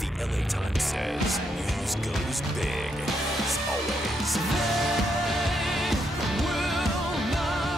The LA Times says Muse goes big. As always.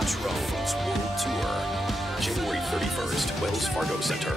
Drones World Tour. January 31st, Wells Fargo Center.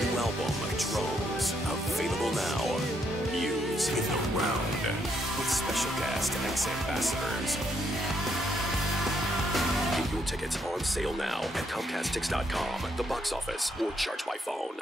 New album, Drones, available now. Muse in the round. With special guest X Ambassadors. Get your tickets on sale now at ComcastTix.com, the box office, or charge by phone.